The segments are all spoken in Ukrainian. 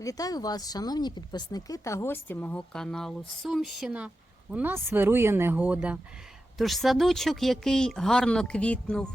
Вітаю вас, шановні підписники та гості мого каналу. Сумщина. У нас вирує негода. Тож садочок, який гарно квітнув,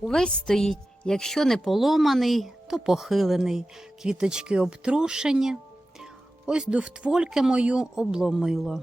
увесь стоїть, якщо не поломаний, то похилений. Квіточки обтрушені. Ось дуфтвольки мою обломило.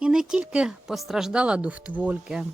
І не тільки постраждала дуфтвольки.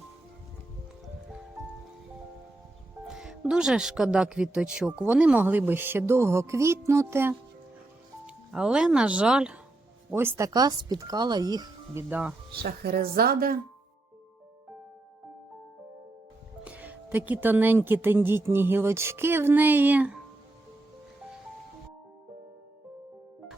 Дуже шкода квіточок. Вони могли би ще довго квітнути. Але, на жаль, ось така спіткала їх біда. Шахерезада. Такі тоненькі тендітні гілочки в неї.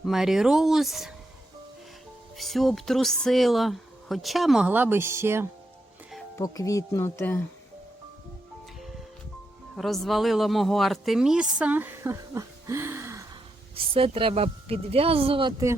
Мері Роуз всю обтрусила, хоча могла би ще поквітнути. Розвалило мого Артеміса. Все треба підв'язувати.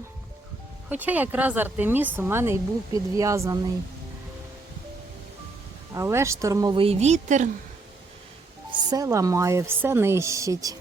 Хоча якраз Артеміс у мене й був підв'язаний. Але штормовий вітер все ламає, все нищить.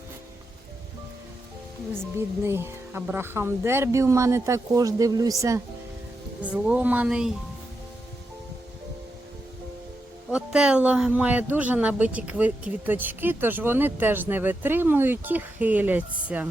Ось бідний Абрахам Дербі в мене також дивлюся, зломаний. Отелло має дуже набиті квіточки, тож вони теж не витримують і хиляться.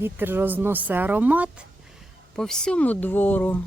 Вітер розносить аромат по всьому двору.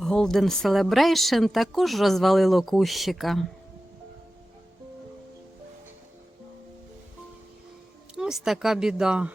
Golden Celebration також розвалило кущика. Ось така біда.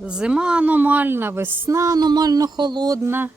Зима аномальна, весна аномально холодна,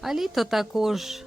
а літо також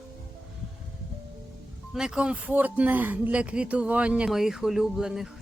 некомфортне для квітування моїх улюблених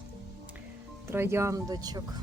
трояндочок.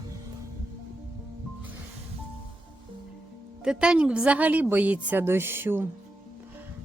Титанік взагалі боїться дощу.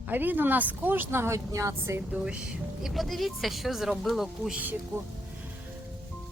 А він у нас кожного дня цей дощ. І подивіться, що зробило кущику.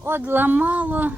Одламало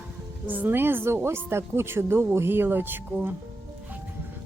знизу ось таку чудову гілочку.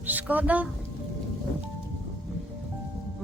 Шкода.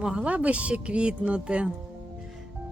Могла би ще квітнути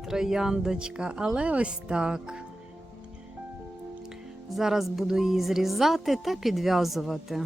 трояндочка, але ось так. Зараз буду її зрізати та підв'язувати.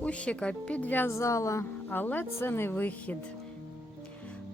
Кущика підв'язала, але це не вихід.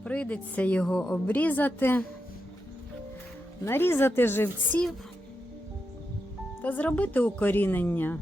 Прийдеться його обрізати, нарізати живців та зробити укорінення.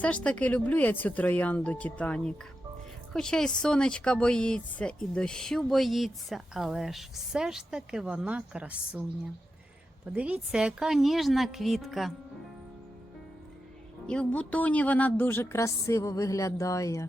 Все ж таки люблю я цю троянду Титанік. Хоча й сонечка боїться, і дощу боїться, але ж все ж таки вона красуня. Подивіться, яка ніжна квітка. І в бутоні вона дуже красиво виглядає.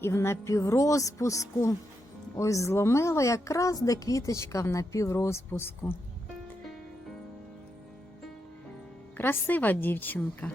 І в напіврозпуску. Ось зломило якраз де квіточка в напіврозпуску. Красива дівчинка.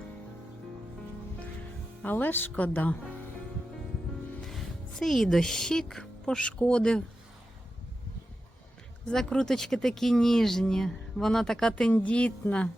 Але шкода. Це її дощик пошкодив. Закруточки такі ніжні, вона така тендітна.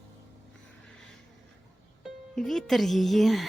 Вітер її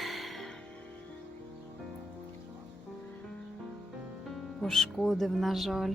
пошкодив, на жаль,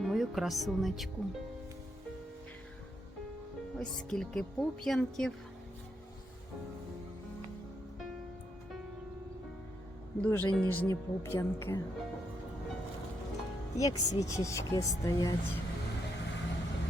мою красунечку. Ось скільки пуп'янків. Дуже ніжні пуп'янки. Як свічечки стоять.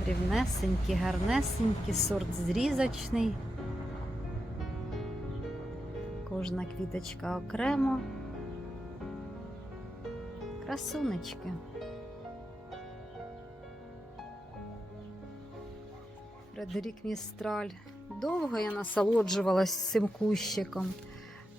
Рівнесенькі, гарнесенькі, сорт зрізочний. Кожна квіточка окремо. Красунечки. Фредерік Містраль. Довго я насолоджувалась цим кущиком.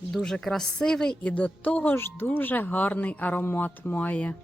Дуже красивий і до того ж дуже гарний аромат має.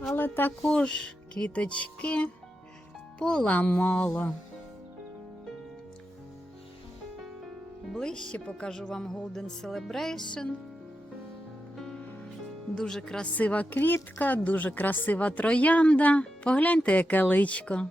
Але також квіточки поламало. Ближче покажу вам Golden Celebration. Дуже красива квітка, дуже красива троянда. Погляньте, яке личко.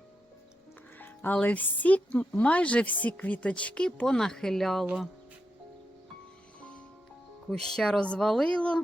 але всі, майже всі квіточки понахиляло. Куща розвалило,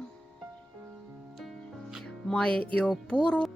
має і опору,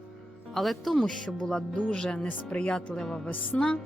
але тому, що була дуже несприятлива весна.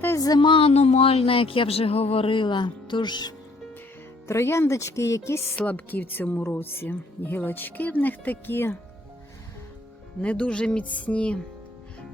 Та й зима аномальна, як я вже говорила. Тож трояндочки якісь слабкі в цьому році. Гілочки в них такі не дуже міцні.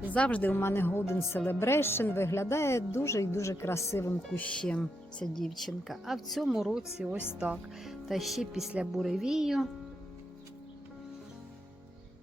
Завжди у мене Golden Celebration виглядає дуже і дуже красивим кущем ця дівчинка. А в цьому році ось так. Та ще після буревію.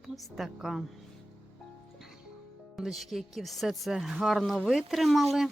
Ось така. Які все це гарно витримали.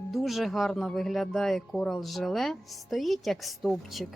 Дуже гарно виглядає корал желе. Стоїть як стовпчик.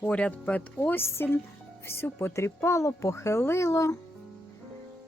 Поряд Пет Остін. Всю потріпало, похилило.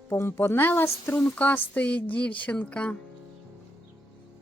Помпонела струнка стоїть дівчинка.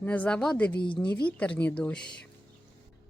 Не завадив їй ні вітер, ні дощ.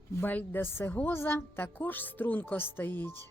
Бальдесегоза також струнко стоїть.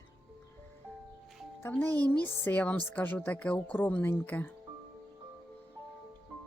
Та в неї місце, я вам скажу, таке укромненьке.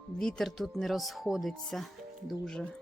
Вітер тут не розходиться дуже,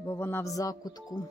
бо вона в закутку.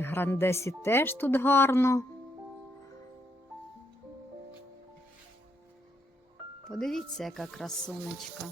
Грандесі теж тут гарно. Подивіться, яка красунечка.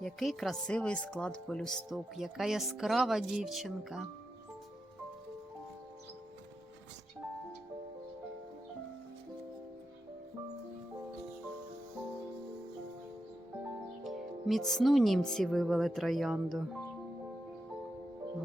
Який красивий склад полюсток, яка яскрава дівчинка. Міцну німці вивели троянду.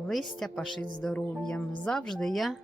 Листя пашить здоров'ям. Завжди я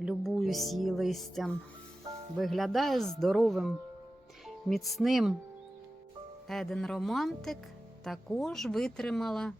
любуюсь її листям. Виглядає здоровим, міцним. Еден Романтик також витримала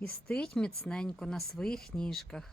і стоїть міцненько на своїх ніжках.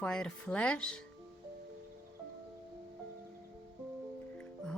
Fireflash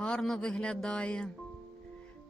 гарно виглядає,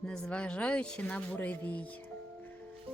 незважаючи на буревій.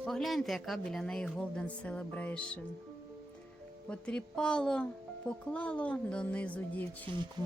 Погляньте, яка біля неї Golden Celebration. Потріпало, поклало донизу дівчинку,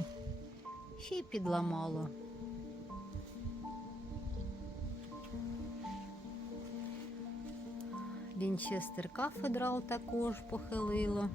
ще й підламало. Вінчестер Кафедрал також похилило.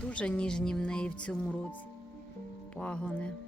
Дуже ніжні в неї в цьому році пагони.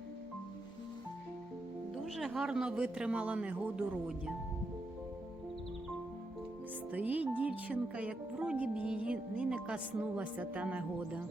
Дуже гарно витримала негоду роді. Стоїть дівчинка, як вроді б її і не коснулася та негода.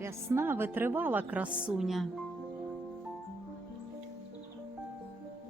Рясна витривала красуня.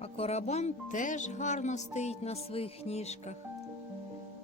А корабан теж гарно стоїть на своїх ніжках.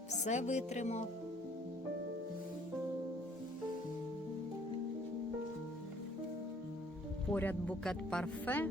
Все витримав. Поряд букет парфе.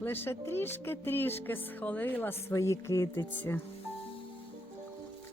Лише трішки-трішки схолила свої китиці.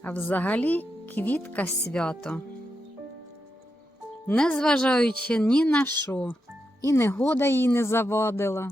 А взагалі квітка свято. Незважаючи ні на що, і негода їй не завадила,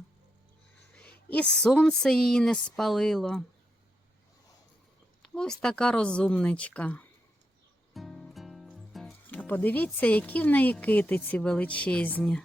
і сонце її не спалило. Ось така розумничка. А подивіться, які в неї китиці величезні.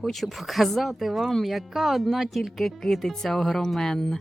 Хочу показати вам, яка одна тільки китиця огроменна.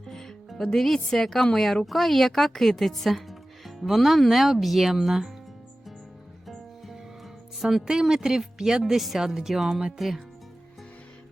Подивіться, яка моя рука і яка китиця. Вона необ'ємна. Сантиметрів 50 в діаметрі.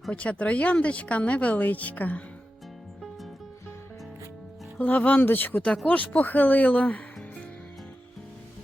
Хоча трояндочка невеличка. Лавандочку також похилило.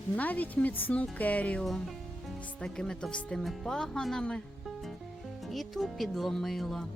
Навіть міцну керіо з такими товстими пагонами. І ту підломило.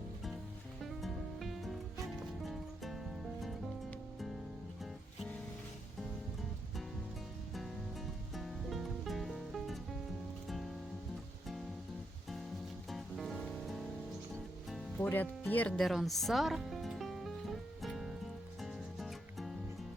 Поряд П'єр де Ронсар.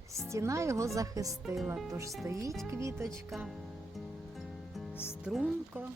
Стіна його захистила, тож стоїть квіточка струнко,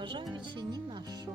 незважаючи ні на що.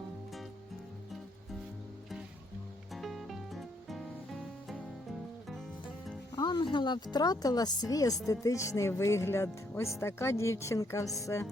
Ангела втратила свій естетичний вигляд. Ось така дівчинка все.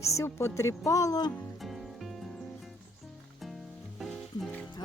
Всю потріпало.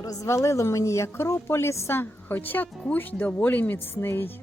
Розвалило мені Акрополіса, хоча кущ доволі міцний.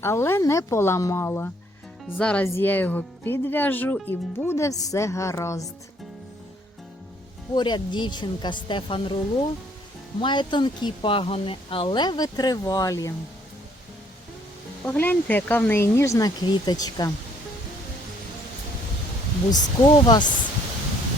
Але не поламало. Зараз я його підв'яжу і буде все гаразд. Поряд дівчинка Стефан Руло має тонкі пагони, але витривалі. Погляньте, яка в неї ніжна квіточка. Бускова з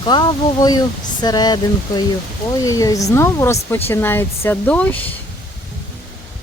кавовою серединкою. Ой-ой-ой, знову розпочинається дощ.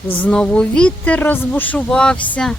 Знову вітер розбушувався.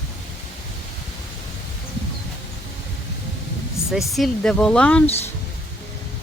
Сесіль де Воланж.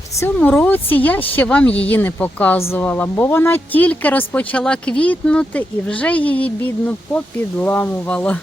В цьому році я ще вам її не показувала, бо вона тільки розпочала квітнути і вже її бідну попідламувала.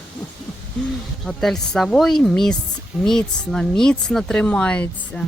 Отель Савой міц, міцно, міцно тримається.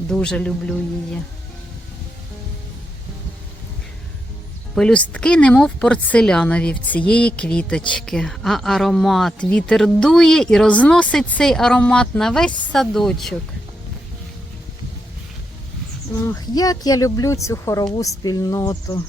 Дуже люблю її. Пелюстки, немов порцелянові в цієї квіточки, а аромат вітер дує і розносить цей аромат на весь садочок. Ох, як я люблю цю хорову спільноту.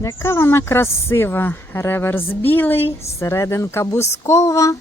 Яка вона красива. Реверс білий, серединка бускова.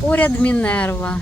Поряд Мінерва.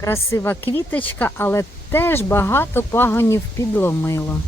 Красива квіточка, але теж багато пагонів підломило.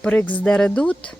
Прикс дередут.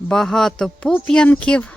Багато пуп'янків,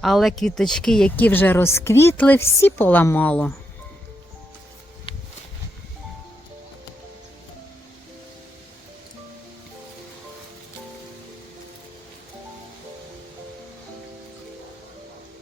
але квіточки, які вже розквітли, всі поламало.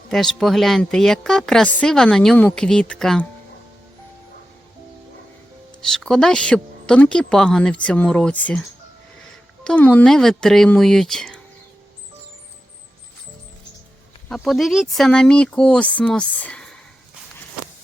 Теж погляньте, яка красива на ньому квітка. Шкода, що тонкі пагони в цьому році, тому не витримують. А подивіться на мій космос.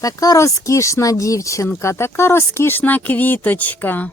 Така розкішна дівчинка, така розкішна квіточка.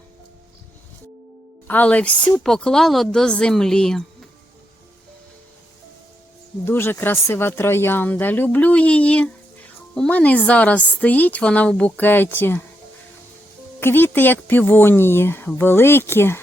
Але всю поклало до землі. Дуже красива троянда. Люблю її. У мене й зараз стоїть вона в букеті. Квіти, як півонії, великі,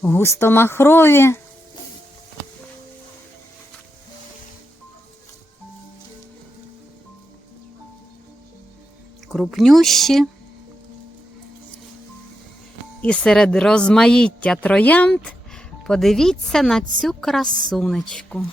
густомахрові. Крупнющі. І серед розмаїття троянд подивіться на цю красунечку.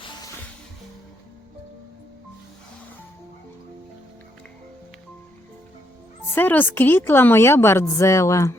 Це розквітла моя бардзела.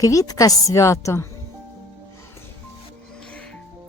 Квітка свято.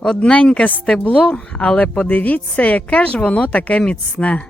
Одненьке стебло, але подивіться, яке ж воно таке міцне.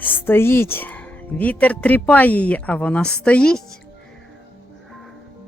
Стоїть, вітер тріпає її, а вона стоїть.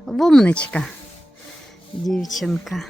Вумничка, дівчинка.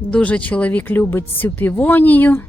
Дуже чоловік любить цю півонію,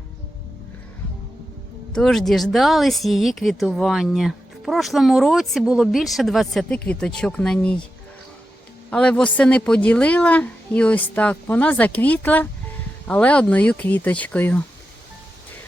тож діждались її квітування. В прошлому році було більше 20 квіточок на ній. Але восени поділила і ось так вона заквітла, але одною квіточкою.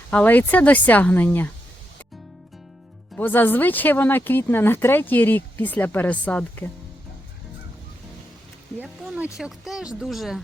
Але і це досягнення. Бо зазвичай вона квітне на третій рік після пересадки. Японочок теж дуже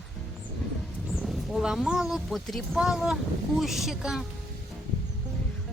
поламало, потріпало кущика.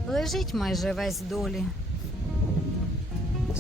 Лежить майже весь долі.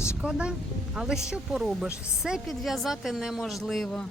Шкода, але що поробиш? Все підв'язати неможливо.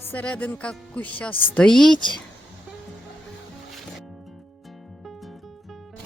Серединка куща стоїть.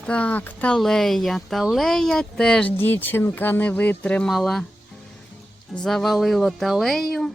Так, талея. Талея теж дівчинка не витримала. Завалило талею.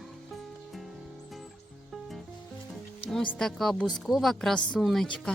Ось така бускова красунечка.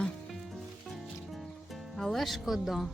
Але шкода.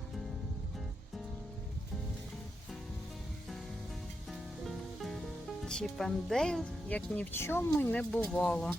Чіпендейл, як ні в чому й не бувало.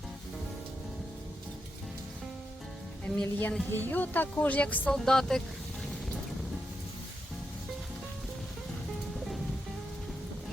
Емільєн Гіо також як солдатик.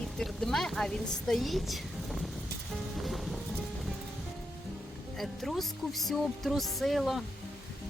Вітер дме, а він стоїть. Етруску всю обтрусила.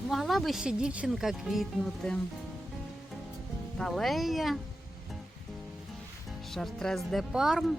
Могла би ще дівчинка квітнути. Талея, Шартрез де Парм,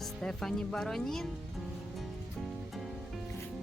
Стефані Баронін,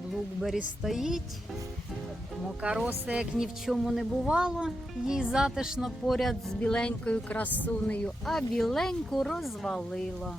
Блукбері стоїть, Мокароса, як ні в чому не бувало, їй затишно поряд з біленькою красунею, а біленьку розвалила.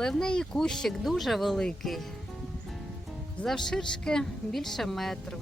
Але в неї кущик дуже великий, завширшки більше метру.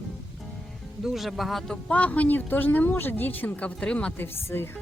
Дуже багато пагонів, тож не може дівчинка втримати всіх.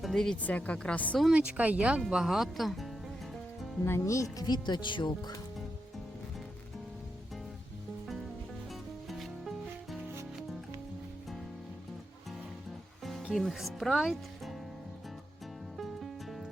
Подивіться, яка красунечка, як багато на ній квіточок. Кінг Спрайт,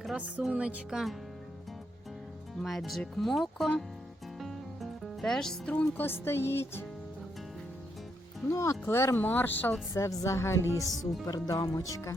красунечка, Magic Моко, теж струнко стоїть. Ну, а Клер Маршал це взагалі супер дамочка.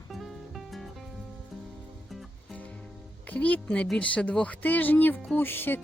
Квітне більше двох тижнів кущик.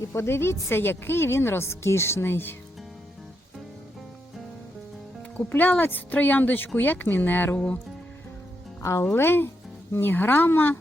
І подивіться, який він розкішний. Купляла цю трояндочку як мінерву, але ні грама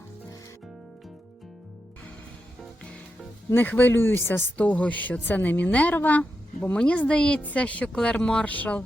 не хвилююся з того, що це не мінерва, бо мені здається, що Клер Маршал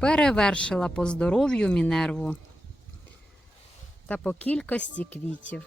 перевершила по здоров'ю мінерву та по кількості квітів.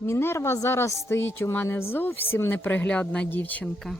Мінерва зараз стоїть у мене зовсім неприглядна дівчинка.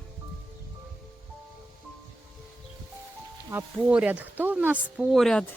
А поряд, хто в нас поряд?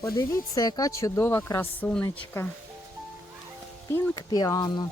Подивіться, яка чудова красунечка. Пінк піано.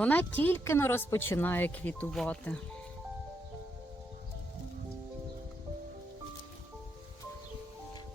Вона тільки не розпочинає квітувати.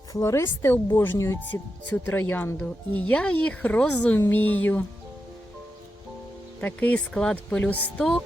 Флористи обожнюють ці, цю троянду, і я їх розумію. Такий склад пелюсток,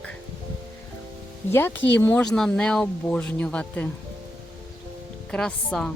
як її можна не обожнювати. Краса.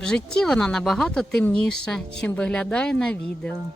В житті вона набагато темніша, чим виглядає на відео.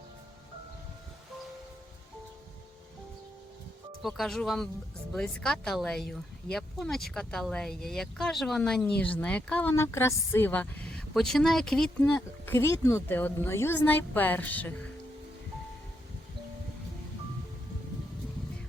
Покажу вам зблизька талею. Японочка талея, яка ж вона ніжна, яка вона красива. Починає квітне, квітнути одною з найперших.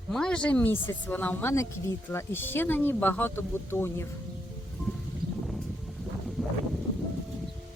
Майже місяць вона у мене квітла і ще на ній багато бутонів.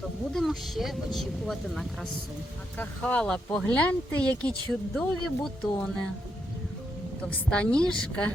То будемо ще очікувати на красу. А кахала, погляньте, які чудові бутони. Товста ніжка,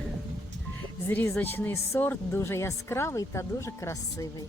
зрізочний сорт, дуже яскравий та дуже красивий.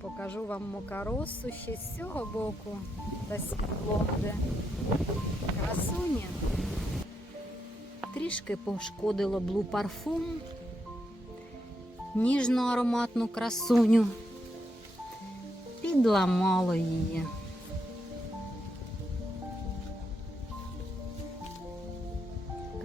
Покажу вам мокаросу ще з цього боку та світло, де красуня. Трішки пошкодило блу парфум, ніжну ароматну красуню, підламало її.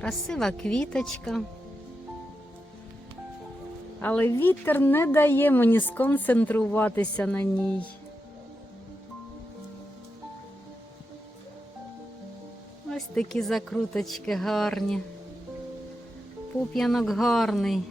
Красива квіточка. Але вітер не дає мені сконцентруватися на ній. Ось такі закруточки гарні. Пуп'янок гарний.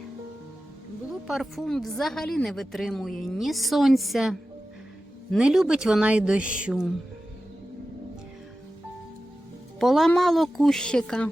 Блу парфум взагалі не витримує ні сонця, не любить вона й дощу. Поламало кущика.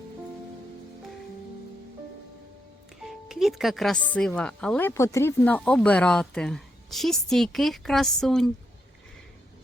Квітка красива, але потрібно обирати чи стійких красунь,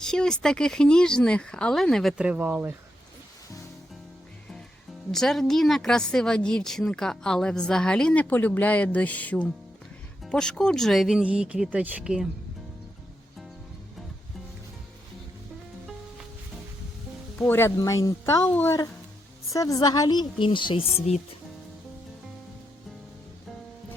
чи ось таких ніжних, але не витривалих. Джардіна красива дівчинка, але взагалі не полюбляє дощу. Пошкоджує він її квіточки. Поряд Мейнтауер це взагалі інший світ.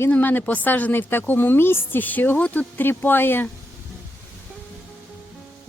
Він у мене посаджений в такому місці, що його тут тріпає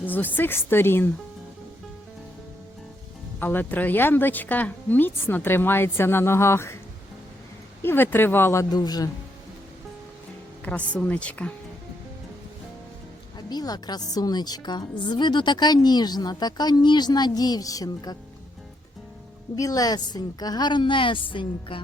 з усіх сторін. Але трояндочка міцно тримається на ногах і витривала дуже. Красунечка. А біла красунечка з виду така ніжна, така ніжна дівчинка. Білесенька, гарнесенька.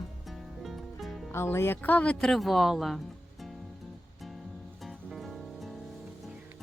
Але яка витривала.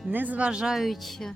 Незважаючи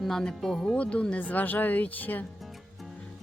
на непогоду, незважаючи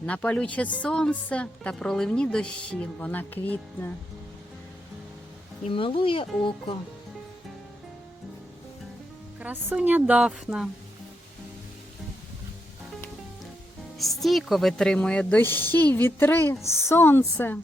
на палюче сонце та проливні дощі, вона квітне і милує око. Красуня Дафна. Стійко витримує дощі, вітри, сонце.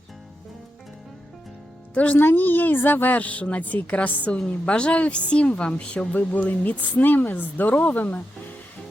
Тож на ній я й завершу на цій красуні. Бажаю всім вам, щоб ви були міцними, здоровими,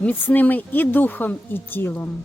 міцними і духом, і тілом.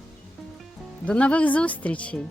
До нових зустрічей!